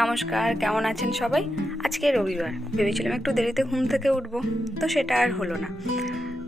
নমস্কার, কেমন আছেন সবাই? আজকে রবিবার, ভেবেছিলাম একটু দেরিতে ঘুম থেকে উঠবো, তো সেটা আর হলো না।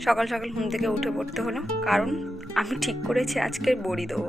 সকাল সকাল ঘুম থেকে উঠে পড়তে হলো, কারণ আমি ঠিক করেছি আজকে বড়ি দেবো।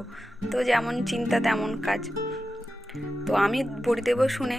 তো যেমন চিন্তা তেমন কাজ। তো আমি বড়ি দেবো শুনে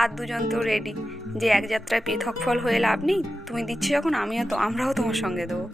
আর দুজন তো রেডি যে এক যাত্রায় পৃথক ফল হয়ে লাভ নেই, তুমি দিচ্ছ যখন আমিও তো, আমরাও তোমার সঙ্গে দেবো।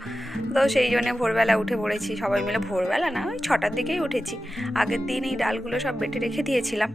তো সেই জন্যে ভোরবেলা উঠে পড়েছি, সবাই মিলে ভোরবেলা না, ওই ছটার দিকেই উঠেছি। আগের দিন এই ডালগুলো সব বেটে রেখে দিয়েছিলাম।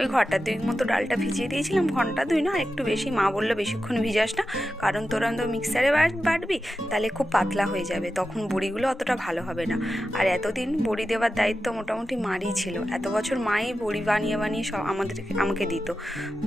ওই ঘরটার দুই মতো ডালটা ভিজিয়ে দিয়েছিলাম। ঘণ্টা দুই না, একটু বেশি। মা বলল, বেশিক্ষণ ভিজাস না। কারণ তোরা তো মিক্সারে বাটবি, তাহলে খুব পাতলা হয়ে যাবে। তখন বড়িগুলো অতটা ভালো হবে না। আর এতদিন বড়ি দেওয়ার দায়িত্ব মোটামুটি মারই ছিল। এত বছর মাই বড়ি বানিয়ে বানিয়ে সব আমাদের আমাকে দিত।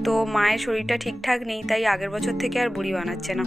তো মায়ের শরীরটা ঠিকঠাক নেই, তাই আগের বছর থেকে আর বড়ি বানাচ্ছে না।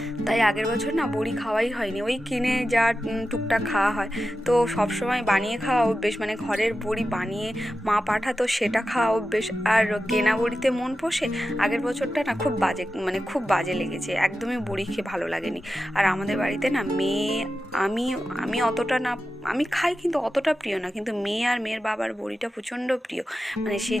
তাই আগের বছর না বড়ি খাওয়াই হয়নি। ওই কিনে যা টুকটাক খাওয়া হয়। তো সব সময় বানিয়ে খাওয়া অভ্যেস। মানে ঘরের বড়ি বানিয়ে মা পাঠাতো, সেটা খাওয়া অভ্যেস। আর কেনা বড়িতে মন পোষে আগের বছরটা না খুব বাজে মানে খুব বাজে লেগেছে। একদমই বড়ি খেয়ে ভালো লাগেনি। আর আমাদের বাড়িতে না মেয়ে, আমি আমি অতটা না, আমি খাই কিন্তু অতটা প্রিয় না। কিন্তু মেয়ে আর মেয়ের বাবার বড়িটা প্রচণ্ড প্রিয়। মানে সেই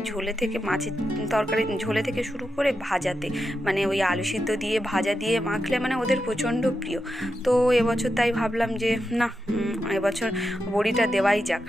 ঝোলে থেকে মাছের তরকারি, ঝোলে থেকে শুরু করে ভাজাতে মানে ওই আলু সিদ্ধ দিয়ে, ভাজা দিয়ে মাখলে মানে ওদের প্রচণ্ড প্রিয়। তো এবছর তাই ভাবলাম যে না এবছর বড়িটা দেওয়াই যাক।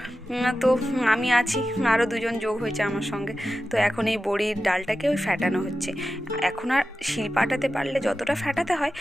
তো আমি আছি। আরও দুজন যোগ হয়েছে আমার সঙ্গে। তো এখন এই বড়ির ডালটাকে ওই ফ্যাটানো হচ্ছে। এখন আর শিল পাটাতে পারলে যতটা ফ্যাটাতে হয়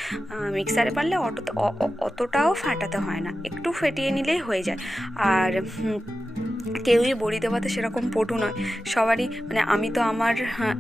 মিক্সারে পারলে অত অতটাও ফাটাতে হয় না। একটু ফেটিয়ে নিলেই হয়ে যায়। আর কেউই বড়ি দেওয়াতে সেরকম পটু নয়। সবারই মানে আমি তো আমার হ্যাঁ,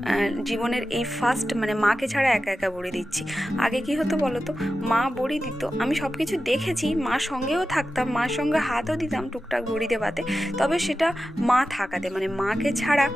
জীবনের এই ফার্স্ট মানে মাকে ছাড়া একা একা বড়ি দিচ্ছি। আগে কি হতো বলো তো মা বড়ি দিত। আমি সব কিছু দেখেছি মার সঙ্গেও থাকতাম মার সঙ্গে হাতও দিতাম টুকটাক বড়ি দেওয়াতে। তবে সেটা মা থাকাতে মানে মাকে ছাড়া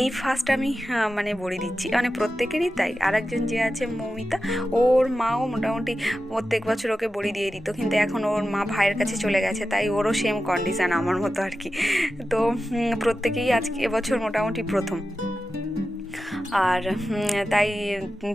এই ফার্স্ট আমি মানে বড়ি দিচ্ছি। মানে প্রত্যেকেরই তাই। আরেকজন যে আছে মৌমিতা ওর মাও মোটামুটি প্রত্যেক বছর ওকে বড়ি দিয়ে দিত। কিন্তু এখন ওর মা ভাইয়ের কাছে চলে গেছে তাই ওরও সেম কন্ডিশন আমার মতো আর কি। তো প্রত্যেকেই আজকে এবছর মোটামুটি প্রথম। আর তাই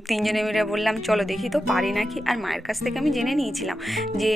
তিনজনে মিলে বললাম, চলো দেখি তো পারি নাকি? আর মায়ের কাছ থেকে আমি জেনে নিয়েছিলাম যে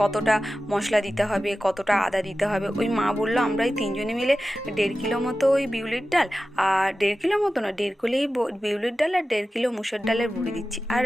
কতটা মশলা দিতে হবে, কতটা আদা দিতে হবে। ওই মা বলল আমরা এই তিনজনে মিলে দেড় কিলো মতো ওই বিউলির ডাল, আর দেড় কিলো মতো না, দেড় কিলোই বিউলির ডাল আর দেড় কিলো মুসুর ডালের বড়ি দিচ্ছি। আর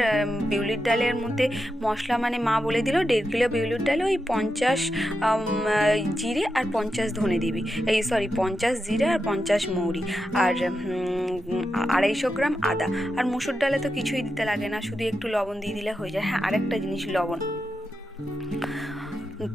বিউলির ডালের মধ্যে মশলা মানে মা বলে দিল, দেড় কিলো বিউলির ডালে ওই পঞ্চাশ জিরে আর পঞ্চাশ ধনে দিবি। এই, সরি, পঞ্চাশ জিরে আর পঞ্চাশ মৌরি। আর আড়াইশো গ্রাম আদা। আর মুসুর ডালে তো কিছুই দিতে লাগে না, শুধু একটু লবণ দিয়ে দিলে হয়ে যায়। হ্যাঁ আরেকটা জিনিস, লবণ।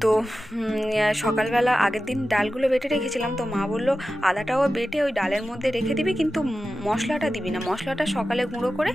তো সকালবেলা আগের দিন ডালগুলো বেটে রেখেছিলাম, তো মা বলল, আদাটাও বেটে ওই ডালের মধ্যে রেখে দিবি, কিন্তু মশলাটা দিবি না। মশলাটা সকালে গুঁড়ো করে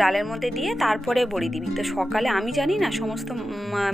ডালের মধ্যে দিয়ে তারপরে বড়ি দিবি। তো সকালে আমি জানি না, সমস্ত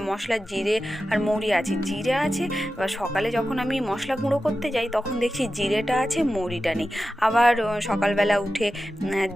মশলা জিরে আর মৌরি আছে। জিরে আছে, এবার সকালে যখন আমি মশলা গুঁড়ো করতে যাই, তখন দেখছি জিরেটা আছে, মৌরিটা নেই। আবার সকালবেলা উঠে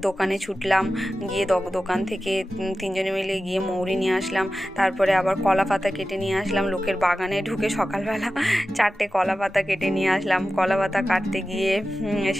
দোকানে ছুটলাম, গিয়ে দোকান থেকে তিনজনে মিলে গিয়ে মৌরি নিয়ে আসলাম, তারপরে আবার কলা পাতা কেটে নিয়ে আসলাম। লোকের বাগানে ঢুকে সকালবেলা চারটে কলা পাতা কেটে নিয়ে আসলাম। কলা পাতা কাটতে গিয়ে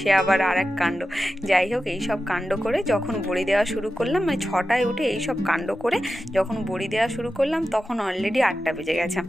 সে আবার আর এক কাণ্ড। যাই হোক এইসব কাণ্ড করে যখন বড়ি দেওয়া শুরু করলাম মানে ছটায় উঠে এইসব কাণ্ড করে যখন বড়ি দেওয়া শুরু করলাম, তখন অলরেডি আটটা বেজে গেছে।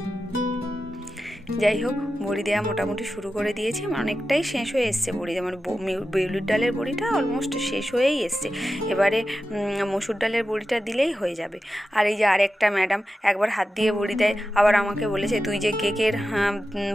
যাই হোক বড়ি দেওয়া মোটামুটি শুরু করে দিয়েছি। অনেকটাই শেষ হয়ে এসছে বড়ি দেওয়া। মানে ব- বিউলির ডালের বড়িটা অলমোস্ট শেষ হয়েই এসছে। এবারে মসুর ডালের বড়িটা দিলেই হয়ে যাবে। আর এই যে আরেকটা ম্যাডাম একবার হাত দিয়ে বড়ি দেয়। আবার আমাকে বলেছে, তুই যে কেকের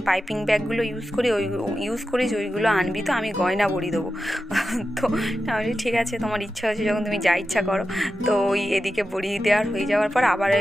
পাইপিং ব্যাগগুলো ইউজ করি, ওই ইউজ করিস, ওইগুলো আনবি তো, আমি গয়না বড়ি দেবো। তো আমি ঠিক আছে, তোমার ইচ্ছা হচ্ছে যখন তুমি যা ইচ্ছা করো। তো ওই এদিকে বড়ি দেওয়ার হয়ে যাওয়ার পর আবার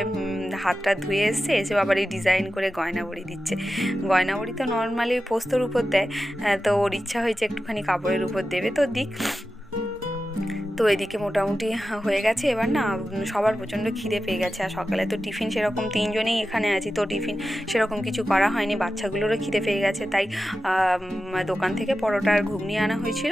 হাতটা ধুয়ে এসছে। এসে আবার এই ডিজাইন করে গয়না বড়ি দিচ্ছে। গয়না বড়ি তো নর্মালি পোস্তর উপর দেয় তো ওর ইচ্ছা হয়েছে একটুখানি কাপড়ের উপর দেবে, তো দিক। তো এদিকে মোটামুটি হয়ে গেছে। এবার না, সবার প্রচণ্ড খিদে পেয়ে গেছে আর সকালে তো টিফিন সেরকম তিনজনেই এখানে আছি। তো টিফিন সেরকম কিছু করা হয়নি, বাচ্চাগুলোরও খিদে পেয়ে গেছে। তাই দোকান থেকে পরোটা আর ঘুগনি আনা হয়েছিল।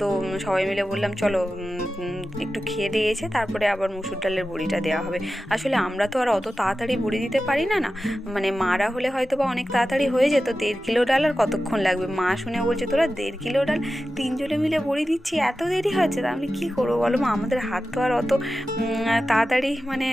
তো সবাই মিলে বললাম, চলো একটু খেয়ে দিয়েছে তারপরে আবার মুসুর ডালের বড়িটা দেওয়া হবে। আসলে আমরা তো আর অত তাড়াতাড়ি বড়ি দিতে পারি না না। মানে মারা হলে হয়তো বা অনেক তাড়াতাড়ি হয়ে যেত। দেড় কিলো ডাল আর কতক্ষণ লাগবে? মা শুনে বলছে, তোরা দেড় কিলো ডাল তিনজনে মিলে বড়ি দিচ্ছি, এত দেরি হচ্ছে তা আমি কী করব বলো মা? আমাদের হাত তো আর অত তাড়াতাড়ি মানে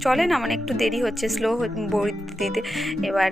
চলে না? মানে একটু দেরি হচ্ছে স্লো বড়ি দিতে। এবার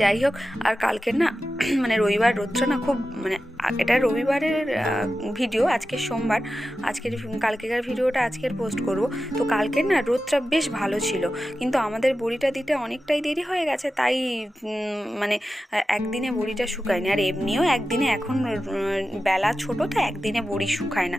যাই হোক, আর কালকের না মানে রবিবার রোদটা না, খুব মানে এটা রবিবারের ভিডিও, আজকে সোমবার। আজকের কালকেকার ভিডিওটা আজকের পোস্ট করব। তো কালকের না রোদটা বেশ ভালো ছিল। কিন্তু আমাদের বড়িটা দিতে অনেকটাই দেরি হয়ে গেছে, তাই মানে একদিনে বড়িটা শুকায়নি। আর এমনিও একদিনে এখন বেলা ছোট, তো একদিনে বড়ি শুকায় না।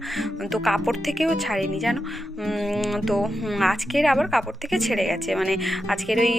তো কাপড় থেকেও ছাড়েনি, জানো? তো আজকের আবার কাপড় থেকে ছেড়ে গেছে। মানে আজকের ওই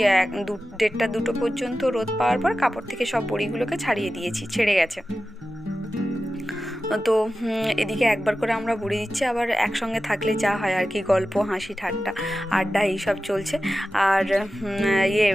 দু, দেড়টা দুটো পর্যন্ত রোদ পাওয়ার পর কাপড় থেকে সব বড়িগুলোকে ছাড়িয়ে দিয়েছি ছেড়ে গেছে। তো এদিকে একবার করে আমরা বুড়ি দিচ্ছি, আবার একসঙ্গে থাকলে যা হয় আর কি, গল্প, হাসি, ঠাট্টা, আড্ডা, এইসব চলছে। আর ইয়ে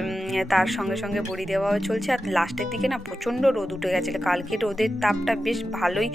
তার সঙ্গে সঙ্গে বড়ি দেওয়াও চলছে। আর লাস্টের দিকে না প্রচণ্ড রোদ উঠে গেছিল। কালকে রোদের তাপটা বেশ ভালোই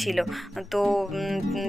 ছিল। তো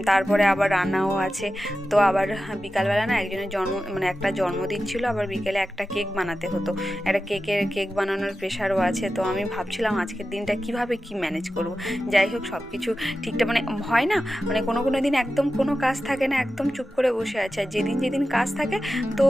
তারপরে আবার রান্নাও আছে। তো আবার বিকালবেলা না একজনের জন্ম মানে একটা জন্মদিন ছিল, আবার বিকেলে একটা কেক বানাতে হতো। একটা কেকের, কেক বানানোর প্রেশারও আছে। তো আমি ভাবছিলাম আজকের দিনটা কীভাবে কি ম্যানেজ করব? যাই হোক, সব কিছু ঠিকঠাক মানে হয় না? মানে কোনো কোনো দিন একদম কোনো কাজ থাকে না, একদম চুপ করে বসে আছে। আর যেদিন যেদিন কাজ থাকে, তো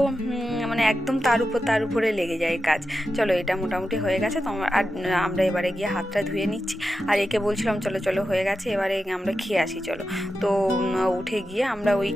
মানে একদম তার উপর, তার উপরে লেগে যায় কাজ। চলো, এটা মোটামুটি হয়ে গেছে। তো আর আমরা এবারে গিয়ে হাতটা ধুয়ে নিচ্ছি। আর একে বলছিলাম, চলো চলো, হয়ে গেছে, এবারে আমরা খেয়ে আসি, চলো। তো উঠে গিয়ে আমরা ওই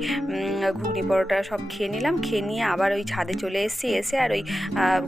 ঘুগনি পরোটা সব খেয়ে নিলাম। খেয়ে নিয়ে আবার ওই ছাদে চলে এসেছি। এসে আর ওই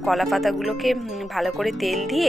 কলা পাতাগুলোকে ভালো করে তেল দিয়ে,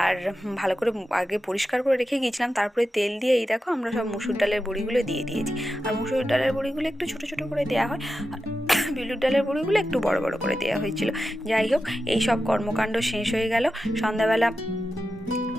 আর ভালো করে আগে পরিষ্কার করে রেখে গিয়েছিলাম। তারপরে তেল দিয়ে এই দেখো আমরা সব মুসুর ডালের বড়িগুলো দিয়ে দিয়েছি। আর মুসুর ডালের বড়িগুলো একটু ছোটো ছোটো করে দেওয়া হয়। আর বিলুর ডালের বড়িগুলো একটু বড় বড় করে দেওয়া হয়েছিল। যাই হোক এই সব কর্মকাণ্ড শেষ হয়ে গেল। সন্ধ্যাবেলা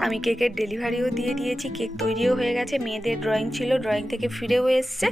আমি কেকের ডেলিভারিও দিয়ে দিয়েছি, কেক তৈরিও হয়ে গেছে, মেয়েদের ড্রয়িং ছিল, ড্রয়িং থেকে ফিরেও এসছে।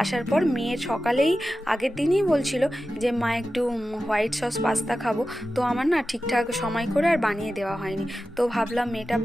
আসার পর মেয়ের সকালেই, আগের দিনই বলছিল যে, মা, একটু হোয়াইট সস পাস্তা খাব। তো আমার না ঠিকঠাক সময় করে আর বানিয়ে দেওয়া হয়নি। তো ভাবলাম মেয়েটা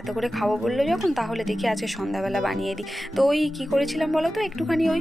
এত করে খাব বলল যখন, তাহলে দেখি আজকে সন্ধ্যাবেলা বানিয়ে দিই। তো ওই কী করেছিলাম বলো তো, একটুখানি ওই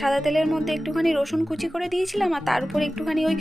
সাদা তেলের মধ্যে একটুখানি রসুন কুচি করে দিয়েছিলাম আর তার উপরে একটুখানি ওই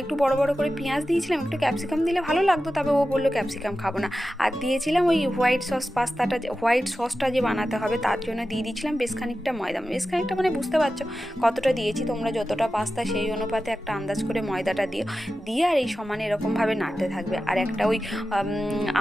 একটু বড় বড় করে পেঁয়াজ দিয়েছিলাম, একটু ক্যাপসিকাম দিলে ভালো লাগতো, তবে ও বলল ক্যাপসিকাম খাব না। আর দিয়েছিলাম, ওই হোয়াইট সস পাস্তাটা হোয়াইট সসটা যে বানাতে হবে তার জন্য দিয়ে দিয়েছিলাম বেশ খানিকটা ময়দা। বেশ খানিকটা মানে বুঝতে পারছ কতটা দিয়েছি, তোমরা যতটা পাস্তা সেই অনুপাতে একটা আন্দাজ করে ময়দাটা দিও। দিয়ে আর এই সমানে এরকমভাবে নাড়তে থাকবে। আর একটা ওই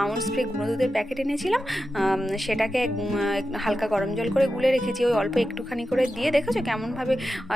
আউন্স স্প্রে গুঁড়ো দুধের প্যাকেট এনেছিলাম সেটাকে হালকা গরম জল করে গুলে রেখেছি, ওই অল্প একটুখানি করে দিয়ে দেখেছ কেমনভাবে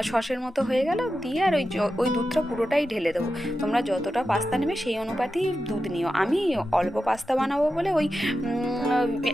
সসের মতো হয়ে গেল। দিয়ে আর ওই ওই দুধটা পুরোটাই ঢেলে দেবো। তোমরা যতটা পাস্তা নেবে সেই অনুপাতেই দুধ নিও। আমি অল্প পাস্তা বানাবো বলে ওই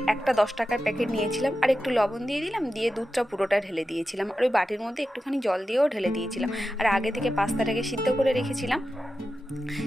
একটা দশ টাকার প্যাকেট নিয়েছিলাম আর একটু লবণ দিয়ে দিলাম, দিয়ে দুধটা পুরোটা ঢেলে দিয়েছিলাম। আর ওই বাটির মধ্যে একটুখানি জল দিয়েও ঢেলে দিয়েছিলাম। আর আগে থেকে পাস্তাটাকে সিদ্ধ করে রেখেছিলাম।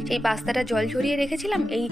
সেই পাস্তাটা জল ঝরিয়ে রেখেছিলাম, এই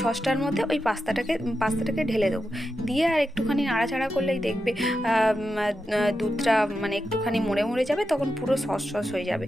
সসটার মধ্যে ওই পাস্তাটাকে পাস্তাটাকে ঢেলে দেবো। দিয়ে আর একটুখানি নাড়াচাড়া করলেই দেখবে দুধটা মানে একটুখানি মরে মরে যাবে, তখন পুরো সস সস হয়ে যাবে।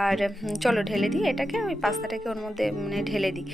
আর চলো ঢেলে দিই এটাকে, ওই পাস্তাটাকে ওর মধ্যে মানে ঢেলে দিই।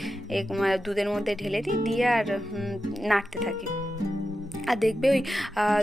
দুধের মধ্যে ঢেলে দিই, দিয়ে আর নাড়তে থাকি। আর দেখবে ওই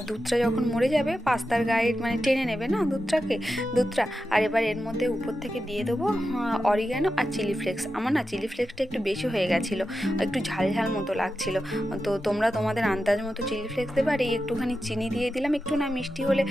দুধটা যখন মরে যাবে, পাস্তার গায়ে মানে টেনে নেবে না দুধটাকে? দুধটা। আর এবার এর মধ্যে উপর থেকে দিয়ে দেবো অরিগ্যানো আর চিলি ফ্লেক্স আমার না চিলি ফ্লেক্সটা একটু বেশি হয়ে গেছিল, একটু ঝাল ঝাল মতো লাগছিল। তো তোমরা তোমাদের আন্দাজ মতো চিলি ফ্লেক্স দেবে, আর এই একটুখানি চিনি দিয়ে দিলাম, একটু না মিষ্টি হলে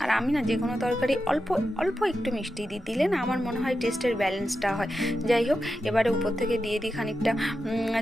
আর আমি না যে কোনো তরকারি অল্প অল্প একটু মিষ্টি দিই দিলে না আমার মনে হয় টেস্টের ব্যালেন্সটা হয়। যাই হোক, এবারে উপর থেকে দিয়ে দিই খানিকটা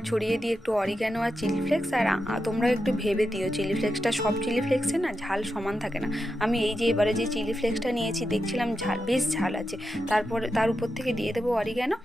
ছড়িয়ে দিয়ে একটু অরিগ্যানো আর চিলি ফ্লেক্স আর আ- তোমরা একটু ভেবে দিও চিলি ফ্লেক্সটা সব চিলি ফ্লেক্সে না ঝাল সমান থাকে না। আমি এই যে এবারে যে চিলি ফ্লেক্সটা নিয়েছি, দেখছিলাম ঝাল, বেশ ঝাল আছে। তারপর, তার উপর থেকে দিয়ে দেবো অরিগ্যানো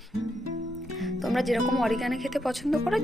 তোমরা যেরকম অরিগানো খেতে পছন্দ করো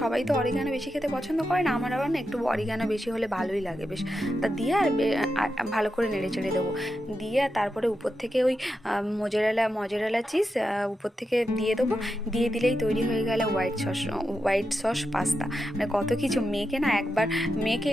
সবাই তো অরিগানো বেশি খেতে পছন্দ করে না, আমার আবার না একটু অরিগানো বেশি হলে ভালোই লাগে বেশ। তা দিয়ে আর ভালো করে নেড়ে চেড়ে দেবো। দিয়ে তারপরে উপর থেকে ওই মজেরালা মজেরালা চিজ উপর থেকে দিয়ে দেবো। দিয়ে দিলেই তৈরি হয়ে গেল white sauce white sauce pasta মানে কত কিছু মেয়েকে না একবার মেয়েকে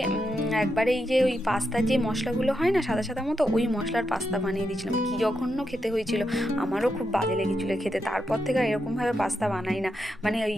একবার এই যে ওই পাস্তার যে মশলাগুলো হয় না সাদা সাদা মতো, ওই মশলার পাস্তা বানিয়ে দিয়েছিলাম। কী জঘন্য খেতে হয়েছিল। আমারও খুব বাজে লেগেছিলো খেতে। তারপর থেকে এরকমভাবে পাস্তা বানাই না। মানে ওই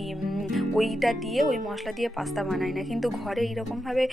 ওইটা দিয়ে, ওই মশলা দিয়ে পাস্তা বানাই না। কিন্তু ঘরে এইরকমভাবে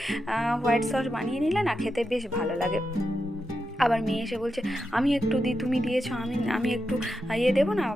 হোয়াইট সস বানিয়ে নিলে না খেতে বেশ ভালো লাগে। আবার মেয়ে এসে বলছে, আমি একটু দিই তুমি দিয়েছ, আমি আমি একটু ইয়ে দেবো না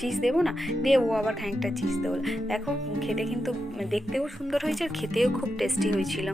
চিজ দেবো না। দিয়ে ও আবার খানিকটা চিজ দেবো দেখো, খেতে কিন্তু, দেখতেও সুন্দর হয়েছে, আর খেতেও খুব টেস্টি হয়েছিল।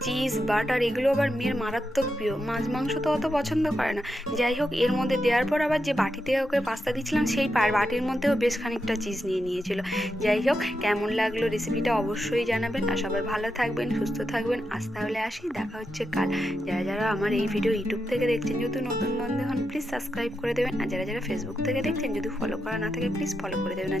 চিজ, বাটার, এগুলো আবার মেয়ের মারাত্মক প্রিয়। মাছ, মাংস তো অত পছন্দ করে না। যাই হোক, এর মধ্যে দেওয়ার পর আবার যে বাটিতে ওকে পাস্তা দিচ্ছিলাম সেই পা- বাটির মধ্যেও বেশ খানিকটা চিজ নিয়ে নিয়েছিল। যাই হোক, কেমন লাগল রেসিপিটা অবশ্যই জানাবেন। আর সবাই ভালো থাকবেন, সুস্থ থাকবেন। আজ তাহলে আসি, দেখা হচ্ছে কাল। যারা যারা আমার এই ভিডিও ইউটিউব থেকে দেখছেন, যদি নতুন বন্ধু হন প্লিজ সাবস্ক্রাইব করে দেবেন। আর যারা যারা ফেসবুক থেকে দেখছেন, যদি ফলো করা না থাকে প্লিজ ফলো করে দেবেন। আর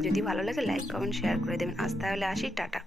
যদি ভালো লাগে লাইক কমেন্ট শেয়ার করে দেবেন। আজ তাহলে আসি, টাটা।